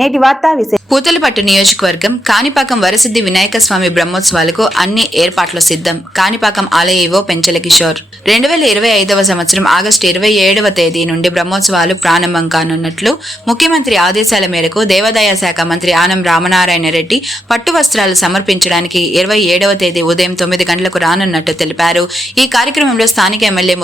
నేటి వార్తా విశేష పూతలపట్టు నియోజకవర్గం కాణిపాకం వరసిద్ధి వినాయక స్వామి బ్రహ్మోత్సవాలకు అన్ని ఏర్పాట్లు సిద్ధం. కాణిపాకం ఆలయ పెంచల కిషోర్. రెండు వేల ఇరవై ఐదవ సంవత్సరం ఆగస్టు ఇరవై ఏడవ తేదీ నుండి బ్రహ్మోత్సవాలు ప్రారంభం కానున్నట్లు ముఖ్యమంత్రి ఆదేశాల మేరకు దేవాదాయ శాఖ మంత్రి ఆనం రామనారాయణ రెడ్డి పట్టు వస్త్రాలు సమర్పించడానికి ఇరవై ఏడవ తేదీ ఉదయం తొమ్మిది గంటలకు రానున్నట్టు తెలిపారు. ఈ కార్యక్రమంలో స్థానిక ఎమ్మెల్యే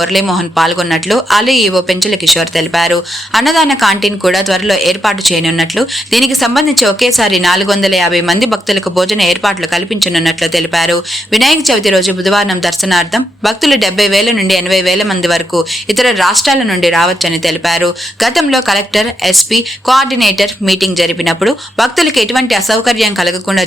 మురళీమోహన్ పాల్గొన్నట్లు ఆలయ ఈవో పెంచల కిషోర్ తెలిపారు. అన్నదాన కాంటీన్ కూడా త్వరలో ఏర్పాటు చేయనున్నట్లు దీనికి సంబంధించి ఒకేసారి నాలుగు వందల యాభై మంది భక్తులకు భోజన ఏర్పాట్లు కల్పించనున్నట్లు తెలిపారు. వినాయక చవితి రోజు బుధవారం దర్శనార్థం భక్తులు డెబ్బై వేల నుండి ఎనభై వేల మంది వరకు ఇతర రాష్ట్రాల నుండి రావచ్చని తెలిపారు. గతంలో కలెక్టర్ ఎస్పీ కోఆర్డినేటర్ మీటింగ్ జరిపినప్పుడు భక్తులకు ఎటువంటి అసౌకర్యం కలగకుండా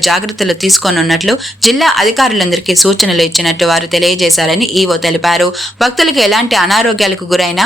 జాగ్రత్తలు తీసుకోనున్నట్లు జిల్లా అధికారులందరికీ సూచనలు ఇచ్చినట్టు వారు తెలియజేశారని ఈవో తెలిపారు. భక్తులకు ఎలాంటి అనారోగ్యాలకు గురైనా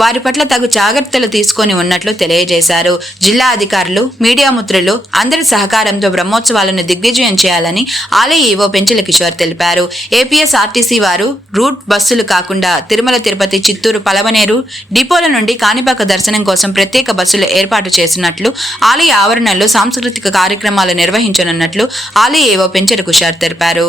వారి పట్ల తగు జాగ్రత్తలు తీసుకొని ఉన్నట్లు తెలియజేశారు. జిల్లా అధికారులు మీడియా మిత్రులు అందరి సహకారంతో బ్రహ్మోత్సవాలను దిగ్విజయం చేయాలని ఆలయ ఈవో పెంచుల కిషోర్ తెలిపారు. ఏపీఎస్ ఆర్టీసీ వారు రూట్ బస్సులు కాకుండా తిరుమల తిరుపతి చిత్తూరు పలవనేరు డిపోల నుండి కాణిపాక దర్శనం కోసం ప్రత్యేక బస్సులు ఏర్పాటు చేసినట్లు ఆలయ ఆవరణలో సాంస్కృతిక కార్యక్రమాలు నిర్వహించనున్నట్లు ఆలయ ఏవో పెంచల కుషార్ తెలిపారు.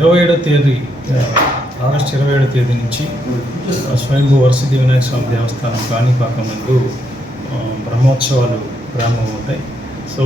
ఇరవై ఏడో తేదీ ఆగస్ట్ ఆగస్టు ఇరవై ఏడో తేదీ నుంచి స్వయంభూ వరసిద్ధి వినాయక స్వామి దేవస్థానం కాణిపాకం ముందు బ్రహ్మోత్సవాలు బ్రహ్మోత్సవాలు ప్రారంభమవుతాయి. సో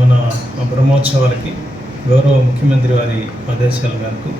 మన బ్రహ్మోత్సవాలకి గౌరవ ముఖ్యమంత్రి వారి ఆదేశాల మేరకు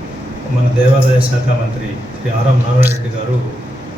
మన దేవాదాయ శాఖ మంత్రి శ్రీ ఆర్ఎం నారాయణ గారు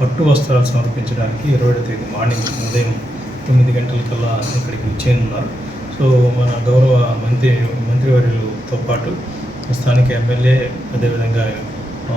పట్టు వస్త్రాలు సమర్పించడానికి ఇరవై ఏడో తేదీ మార్నింగ్ ఉదయం తొమ్మిది గంటలకల్లా ఇక్కడికి చేరున్నారు. సో మన గౌరవ మంత్రి మంత్రివర్యులతో పాటు స్థానిక ఎమ్మెల్యే అదేవిధంగా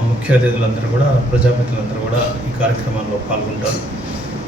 ముఖ్య అతిథులందరూ కూడా ప్రజాప్రతినిధులందరూ కూడా ఈ కార్యక్రమాల్లో పాల్గొంటారు.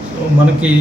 సో మనకి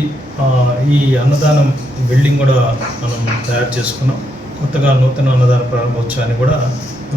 ఈ అన్నదానం బిల్డింగ్ కూడా మనం తయారు చేసుకున్నాం. కొత్తగా నూతన అన్నదాన ప్రారంభోత్సవాన్ని కూడా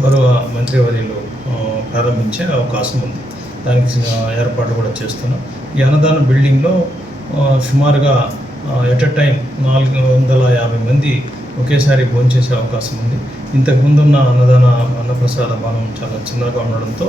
గౌరవ మంత్రివర్యులు ప్రారంభించే అవకాశం ఉంది. దానికి ఏర్పాట్లు ఏర్పాటు కూడా చేస్తున్నాం. ఈ అన్నదాన బిల్డింగ్లో సుమారుగా ఎట్ ఎ టైం నాలుగు వందల యాభై మంది ఒకేసారి భోంచేసే అవకాశం ఉంది. ఇంతకు ముందున్న అన్నదాన అన్నప్రసాద భవనం చాలా చిన్నగా ఉండడంతో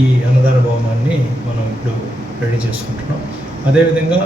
ఈ అన్నదాన భవనాన్ని మనం ఇప్పుడు రెడీ చేసుకుంటున్నాం. అదేవిధంగా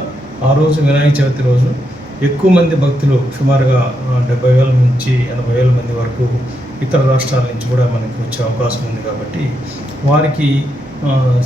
ఆ రోజు వినాయక చవితి రోజు ఎక్కువ మంది భక్తులు సుమారుగా డెబ్బై వేల నుంచి ఎనభై వేల మంది వరకు ఇతర రాష్ట్రాల నుంచి కూడా మనకి వచ్చే అవకాశం ఉంది కాబట్టి వారికి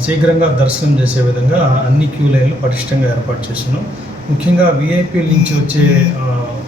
శీఘ్రంగా దర్శనం చేసే విధంగా అన్ని క్యూ లైన్లు పటిష్టంగా ఏర్పాటు చేస్తున్నాం. ముఖ్యంగా విఐపీల నుంచి వచ్చే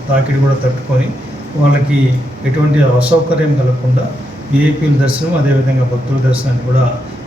తాకిడి కూడా తట్టుకొని వాళ్ళకి ఎటువంటి అసౌకర్యం కలగకుండా విఐపీల దర్శనం అదేవిధంగా భక్తుల దర్శనాన్ని కూడా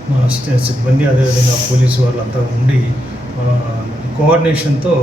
మా సిబ్బంది అదేవిధంగా పోలీసు వాళ్ళంతా ఉండి కోఆర్డినేషన్తో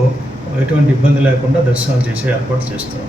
ఎటువంటి ఇబ్బంది లేకుండా దర్శనాలు చేసే ఏర్పాటు చేస్తాం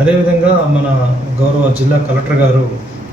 అదేవిధంగా మన గౌరవ జిల్లా కలెక్టర్ గారు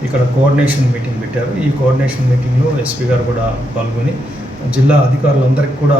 ఇక్కడ కోఆర్డినేషన్ మీటింగ్ పెట్టారు. ఈ కోఆర్డినేషన్ మీటింగ్లో ఎస్పీ గారు కూడా పాల్గొని జిల్లా అధికారులందరికీ కూడా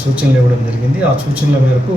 సూచనలు ఇవ్వడం జరిగింది. ఆ సూచనల మేరకు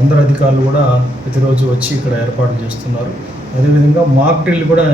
అందరు అధికారులు కూడా ప్రతిరోజు వచ్చి ఇక్కడ ఏర్పాటు చేస్తున్నారు. అదేవిధంగా మాక్ డ్రిల్ కూడా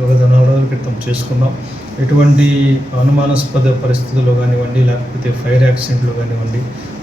గత నాలుగు రోజుల క్రితం చేసుకున్నాం. ఎటువంటి అనుమానాస్పద పరిస్థితుల్లో కానివ్వండి లేకపోతే ఫైర్ యాక్సిడెంట్లు కానివ్వండి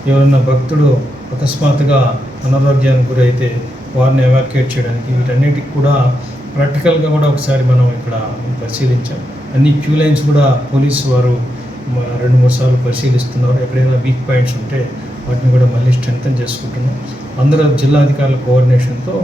ఎవరైనా భక్తుడు అకస్మాత్తుగా అనారోగ్యానికి గురైతే వారిని ఎవాక్యుయేట్ చేయడానికి వీటన్నిటికి కూడా ప్రాక్టికల్గా కూడా ఒకసారి మనం ఇక్కడ పరిశీలించాం. అన్ని క్యూ లైన్స్ కూడా పోలీసు వారు రెండు మూడు సార్లు పరిశీలిస్తున్నారు. ఎక్కడైనా వీక్ పాయింట్స్ ఉంటే వాటిని కూడా మళ్ళీ స్ట్రెంగ్తన్ చేసుకుంటున్నాం. అందరూ జిల్లా అధికారుల కోఆర్డినేషన్తో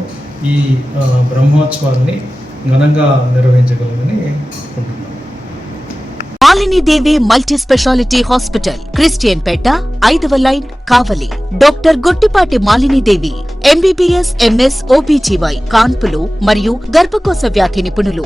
ఈ బ్రహ్మోత్సవాల్ని ఘనంగా నిర్వహించగలమని అనుకుంటున్నాం. Malinidevi multi speciality hospital Christian Peta ఐదవ line Kavali. Doctor Gottipati Malinidevi MBBS MS OBGY కాన్పులు మరియు గర్భకోశ వ్యాధి నిపుణులు.